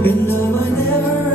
And love I never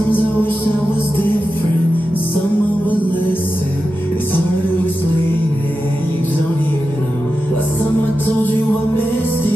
Sometimes I wish I was different, someone would listen. It's hard to explain it, you don't even know. Last time told you I'm missing.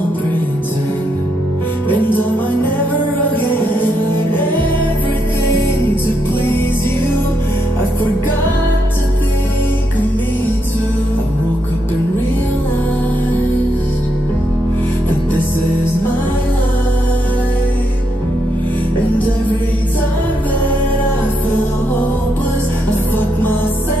And every time that I feel hopeless I fuck myself.